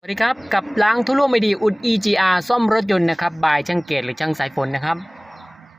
สวัสดีครับ กับล้างทุลุ่มไม่ดีอุด EGR ซ่อมรถยนต์นะครับบายช่างเกตหรือช่างสายฝนนะครับ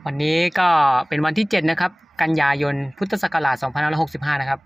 วันนี้ก็เป็นวันที่ 7 นะครับ กันยายนพุทธศักราช2565 นะครับ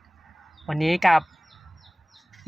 วันนี้กับ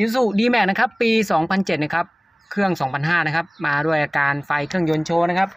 ยูสุดีแม็กนะครับ ปี 2007 นะครับ เครื่อง 2005 นะครับ มาด้วยอาการไฟเครื่องยนต์โชว์นะครับ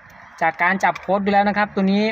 จากการจับโค้ดดูแล้วนะครับ ตัวนี้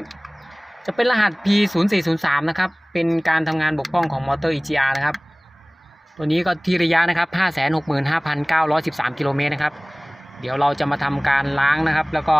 จะเป็นรหัส P0403 นะครับ เป็นการทำงานบกพร่องของมอเตอร์ EGR นะครับ ตัวนี้ก็ที่ระยะนะครับ565,913กิโลเมตรนะครับ เดี๋ยวเราจะมาทำการล้างนะครับ แล้วก็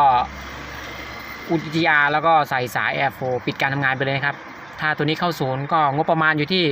อุด GR แล้วก็ใส่สาย Air 4ปิดการทำงานไปเลยนะครับ ถ้าตัวนี้เข้าศูนย์ก็งบประมาณอยู่ที่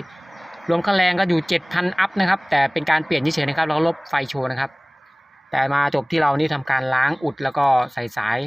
รวมค่าแรงก็อยู่ 7,000 อัพนะครับ แต่เป็นการเปลี่ยนเฉยๆนะครับแล้วก็ลบไฟโชว์นะครับ แต่มาจบที่เรานี่ทำการล้างอุดแล้วก็ใส่สาย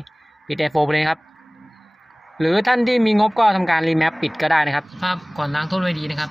ปิด Air 4ไปเลยครับหรือท่านที่มีงบก็ทำการรีแมปปิดก็ได้นะครับภาพก่อนล้างโทษไว้ดีนะครับ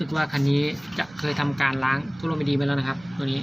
สึกว่าคันนี้จะเคยทำการล้างทุกโรไม่ดีไปแล้วนะครับ ตัวนี้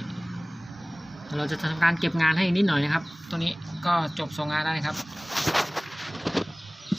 เราจะทำการเก็บงานให้นิดหน่อยนะครับ ตัวนี้ก็จบส่งงานได้ครับ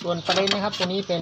ส่วนประเด็นนะครับ ตัวนี้เป็น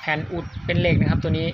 แผ่นอุดเป็นเหล็กนะครับ ตัวนี้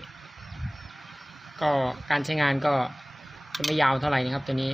ก็การใช้งานก็จะไม่ยาวเท่าไหร่นะครับ ตัวนี้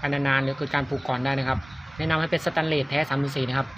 การนานๆหรือเกิดการผูกก่อนได้นะครับ แนะนำให้เป็นสแตนเลสแท้3 4นะครับ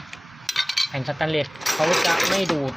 แผ่นสแตนเลสเขาจะไม่ดูด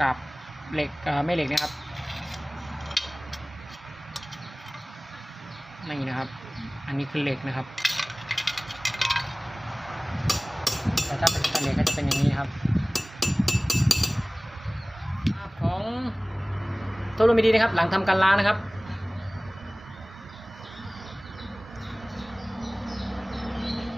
กับเหล็กไม่เหล็กนะครับนี่นะครับ อันนี้คือเหล็กนะครับ แต่ถ้าเป็นสแตนเลสก็จะเป็นอย่างนี้ครับภาพของโทรมิดีนะครับ หลังทำการล้างนะครับ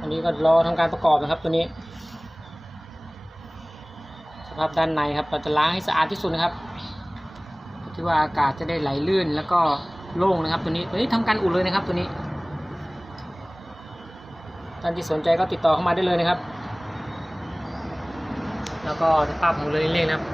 อันนี้ก็รอทำการประกอบนะครับตัวนี้ สภาพด้านในครับเราจะล้างให้สะอาดที่สุดนะครับที่ว่าอากาศจะได้ไหลลื่นแล้วก็โล่งนะครับ ตัวนี้ตัวนี้ทำการอุ่นเลยนะครับ ตัวนี้ท่านที่สนใจก็ติดต่อเข้ามาได้เลยนะครับ แล้วก็สภาพของเรือเร่งๆนะครับ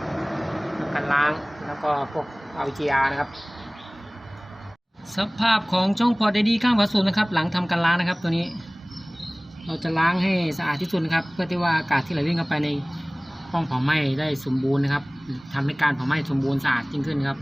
ทำการล้างแล้วก็พวก RGR นะครับ สภาพของช่องพอร์ตไอดีข้างขวาสุดนะครับ หลังทำการล้างนะครับ ตัวนี้ เราจะล้างให้สะอาดที่สุดนะครับ เพื่อที่ว่าอากาศที่ไหลวิ่งเข้าไปใน ห้องเผาไหม้ได้สมบูรณ์นะครับทำให้การเผาไหม้สมบูรณ์สะอาดยิ่งขึ้นครับ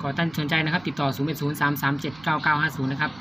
ก็ท่านสนใจนะครับ ติดต่อ 0 1 0 3 3 7 9 9 5 0 นะครับ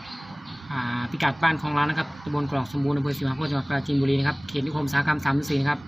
พิกัดบ้านของร้านนะครับตำบลกรอกสมบูรณ์อำเภอสิงห์โพธิ์จังหวัดปราจีนบุรีนะครับเขตนิคมอุตสาหกรรม3 4นะครับ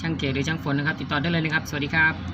ช่างเก๋หรือช่างฝนนะครับ ติดต่อได้เลยนะครับ สวัสดีครับ